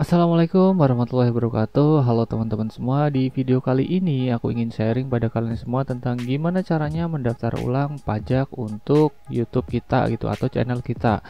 Assalamualaikum warahmatullahi wabarakatuh. Halo teman-teman semua Di video kali ini aku ingin sharing pada kalian semua Tentang gimana caranya mendaftar ulang pajak untuk youtube kita gitu Atau channel kita.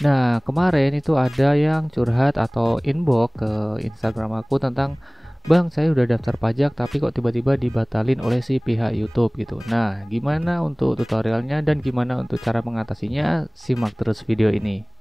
Nah kemarin itu ada yang curhat atau inbox ke instagram aku Tentang Bang saya udah daftar pajak tapi kok tiba-tiba dibatalin oleh si pihak youtube gitu. Nah gimana untuk tutorialnya dan gimana untuk cara mengatasinya? Simak terus video ini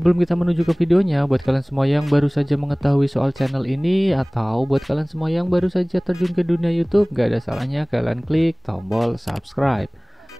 Sebelum kita menuju ke videonya, buat kalian semua yang baru saja mengetahui soal channel ini atau buat kalian semua yang baru saja terjun ke dunia YouTube, gak ada salahnya kalian klik tombol subscribe.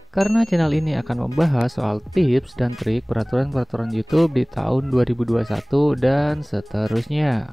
Karena channel ini akan membahas soal tips dan trik peraturan-peraturan YouTube di tahun 2021 dan seterusnya.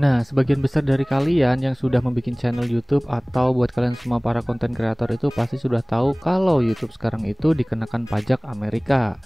Nah, sebagian besar dari kalian yang sudah membuat channel YouTube atau buat kalian semua para konten kreator itu pasti sudah tahu kalau YouTube sekarang itu dikenakan pajak Amerika.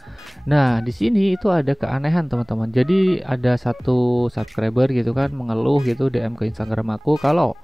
Nah, di sini itu ada keanehan teman-teman. Jadi ada satu subscriber gitu kan mengeluh gitu DM ke Instagram aku kalau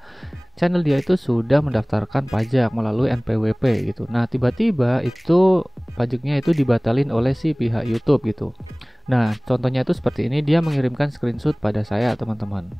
channel dia itu sudah mendaftarkan pajak melalui NPWP gitu. Nah, tiba-tiba itu pajaknya itu dibatalin oleh si pihak YouTube gitu. Nah, contohnya itu seperti ini, dia mengirimkan screenshot pada saya, teman-teman.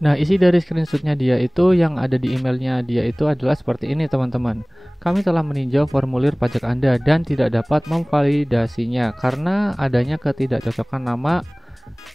Nah, isi dari screenshotnya dia itu yang ada di emailnya dia itu adalah seperti ini, teman-teman. Kami telah meninjau formulir pajak Anda dan tidak dapat memvalidasinya karena adanya ketidakcocokan nama.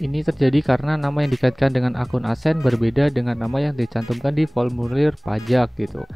Ini terjadi karena nama yang dikaitkan dengan akun ASEN berbeda dengan nama yang dicantumkan di formulir pajak gitu.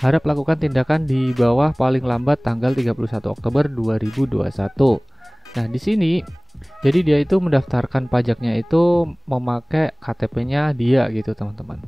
Harap lakukan tindakan di bawah paling lambat tanggal 31 Oktober 2021. Nah, di sini jadi dia itu mendaftarkan pajaknya itu memakai KTP-nya dia gitu, teman-teman.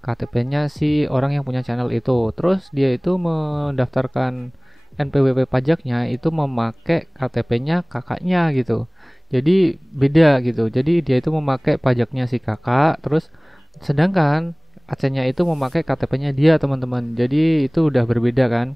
KTP-nya si orang yang punya channel itu. Terus dia itu mendaftarkan NPWP pajaknya itu memakai KTP-nya kakaknya gitu. Jadi beda gitu. Jadi dia itu memakai pajaknya si kakak, terus sedangkan AC-nya itu memakai KTP-nya dia, teman-teman. Jadi itu udah berbeda kan.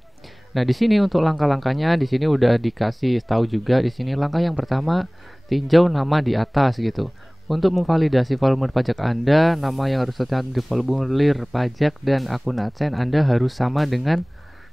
Nah, di sini untuk langkah-langkahnya di sini udah dikasih tahu juga di sini langkah yang pertama tinjau nama di atas gitu. Untuk memvalidasi formulir pajak Anda, nama yang harus tercantum di formulir pajak dan akun AdSense Anda harus sama dengan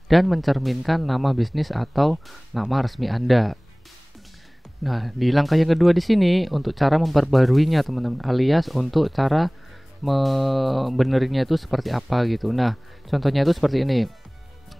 dan mencerminkan nama bisnis atau nama resmi Anda. Nah, di langkah yang kedua di sini untuk cara memperbaruinya teman-teman alias untuk cara membenerinya itu seperti apa gitu. Nah, contohnya itu seperti ini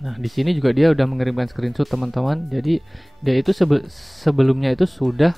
Nah, di sini juga dia udah mengirimkan screenshot teman-teman. Jadi dia itu sebe sebelumnya itu sudah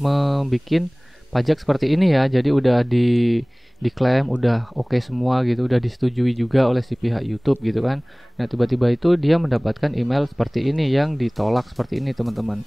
membuat pajak seperti ini ya. Jadi udah di diklaim udah oke okay semua gitu, udah disetujui juga oleh si pihak YouTube gitu kan. Nah, tiba-tiba itu dia mendapatkan email seperti ini yang ditolak seperti ini, teman-teman.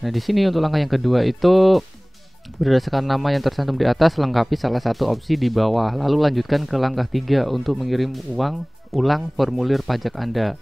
Nah, di sini untuk langkah yang kedua itu berdasarkan nama yang tercantum di atas lengkapi salah satu opsi di bawah. Lalu lanjutkan ke langkah tiga untuk mengirim uang ulang formulir pajak Anda.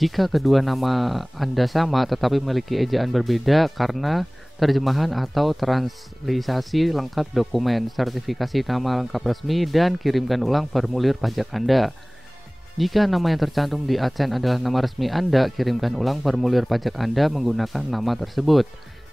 Jika kedua nama Anda sama tetapi memiliki ejaan berbeda karena terjemahan atau transliterasi lengkap dokumen, sertifikasi nama lengkap resmi, dan kirimkan ulang formulir pajak Anda. Jika nama yang tercantum di AdSense adalah nama resmi Anda, kirimkan ulang formulir pajak Anda menggunakan nama tersebut.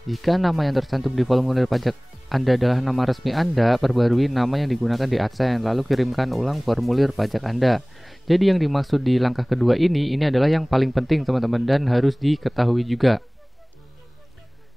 Jika nama yang tercantum di formulir pajak Anda adalah nama resmi Anda, perbarui nama yang digunakan di AdSense, lalu kirimkan ulang formulir pajak Anda. Jadi yang dimaksud di langkah kedua ini, ini adalah yang paling penting teman-teman dan harus diketahui juga.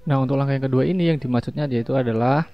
Nah untuk langkah yang kedua ini yang dimaksudnya yaitu adalah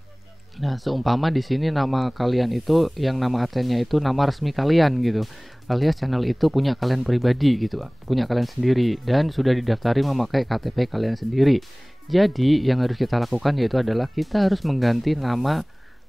Nah, seumpama di sini nama kalian itu yang nama adsense itu nama resmi kalian gitu. Alias channel itu punya kalian pribadi gitu, punya kalian sendiri dan sudah didaftari memakai KTP kalian sendiri. Jadi, yang harus kita lakukan yaitu adalah kita harus mengganti nama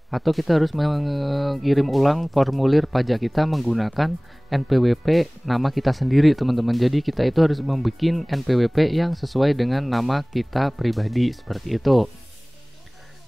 atau kita harus mengirim ulang formulir pajak kita menggunakan NPWP nama kita sendiri teman-teman. Jadi kita itu harus membuat NPWP yang sesuai dengan nama kita pribadi seperti itu.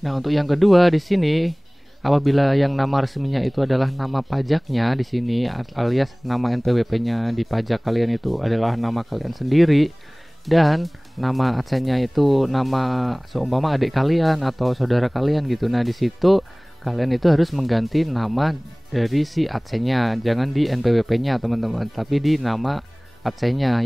Nah untuk yang kedua di sini apabila yang nama resminya itu adalah nama pajaknya di sini alias nama NPWP-nya di pajak kalian itu adalah nama kalian sendiri dan nama adsense itu nama seumpama adik kalian atau saudara kalian gitu. Nah di situ kalian itu harus mengganti nama dari si adsense-nya jangan di NPWP-nya teman-teman tapi di nama adsense-nya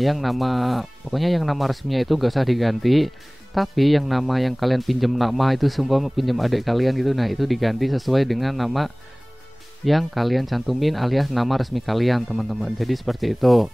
yang nama pokoknya yang nama resminya itu gak usah diganti tapi yang nama yang kalian pinjam nama itu semua pinjam adik kalian gitu. Nah itu diganti sesuai dengan nama yang kalian cantumin alias nama resmi kalian teman-teman. Jadi seperti itu.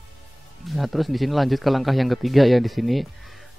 Nah terus di sini lanjut ke langkah yang ketiga ya di sini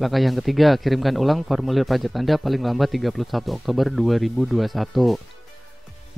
langkah yang ketiga kirimkan ulang formulir pajak anda paling lambat 31 Oktober 2021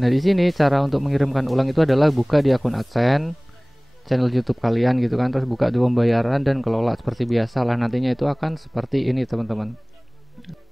nah di sini cara untuk mengirimkan ulang itu adalah buka di akun AdSense channel YouTube kalian gitu kan terus buka di pembayaran dan kelola seperti biasa lah nantinya itu akan seperti ini teman-teman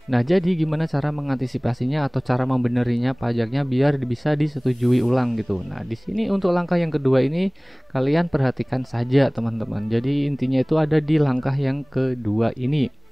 Nah jadi gimana cara mengantisipasinya atau cara membenerinya pajaknya biar bisa disetujui ulang gitu. Nah di sini untuk langkah yang kedua ini kalian perhatikan saja teman-teman. Jadi intinya itu ada di langkah yang kedua ini.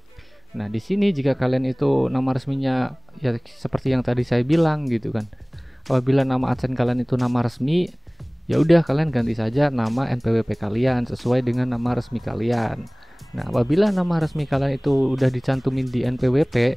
Nah di sini jika kalian itu nama resminya ya seperti yang tadi saya bilang gitu kan. Apabila nama adsense kalian itu nama resmi ya udah kalian ganti saja nama NPWP kalian sesuai dengan nama resmi kalian. Nah apabila nama resmi kalian itu udah dicantumin di NPWP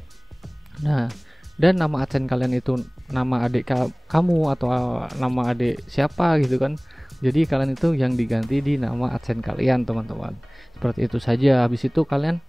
nah dan nama adsen kalian itu nama adik ka kamu atau nama adik siapa gitu kan jadi kalian itu yang diganti di nama adsen kalian teman-teman. Seperti itu saja. Habis itu kalian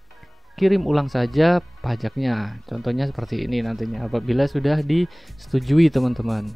kirim ulang saja pajaknya. Contohnya seperti ini nantinya apabila sudah disetujui teman-teman.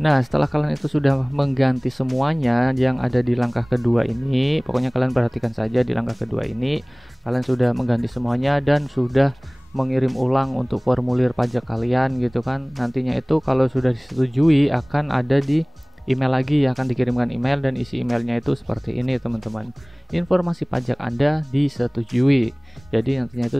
Nah, setelah kalian itu sudah mengganti semuanya yang ada di langkah kedua ini, pokoknya kalian perhatikan saja di langkah kedua ini, kalian sudah mengganti semuanya dan sudah mengirim ulang untuk formulir pajak kalian gitu kan. Nantinya itu kalau sudah disetujui akan ada di email lagi akan dikirimkan email dan isi emailnya itu seperti ini teman-teman. Informasi pajak anda disetujui jadi nantinya itu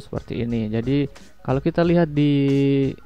seperti ini jadi kalau kita lihat di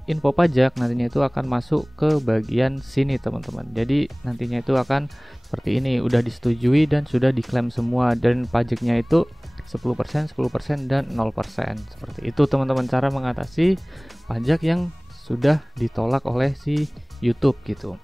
info pajak nantinya itu akan masuk ke bagian sini teman-teman. Jadi nantinya itu akan seperti ini udah disetujui dan sudah diklaim semua dan pajaknya itu 10%, 10% dan 0%. Seperti itu teman-teman cara mengatasi pajak yang sudah ditolak oleh si YouTube gitu.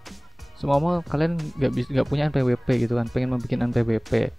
Semua kalian nggak bisa nggak punya NPWP gitu kan, pengen membuat NPWP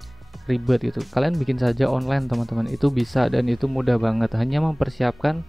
ribet gitu. Kalian bikin saja online teman-teman. Itu bisa dan itu mudah banget. Hanya mempersiapkan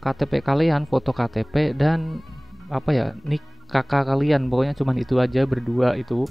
KTP kalian, foto KTP dan apa ya, nik kakak kalian. Pokoknya cuma itu aja berdua itu.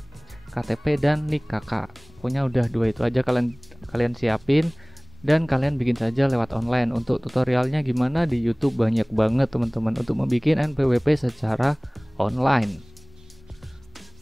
KTP dan nik kakak. Pokoknya udah dua itu aja kalian kalian siapin dan kalian bikin saja lewat online. Untuk tutorialnya gimana di YouTube banyak banget teman-teman untuk membuat NPWP secara online.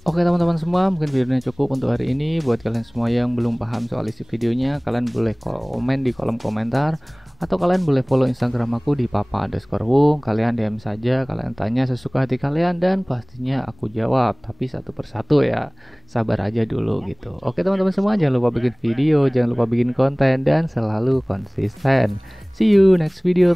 Oke teman-teman semua, mungkin videonya cukup untuk hari ini. Buat kalian semua yang belum paham soal isi videonya, kalian boleh komen di kolom komentar. Atau kalian boleh follow instagram aku di papa underscore wung. Kalian DM saja kalian tanya sesuka hati kalian dan pastinya aku jawab. Tapi satu persatu ya sabar aja dulu gitu. Oke teman-teman semua jangan lupa bikin video jangan lupa bikin konten dan selalu konsisten. See you next video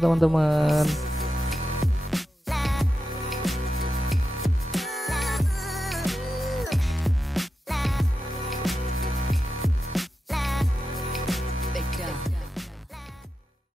teman-teman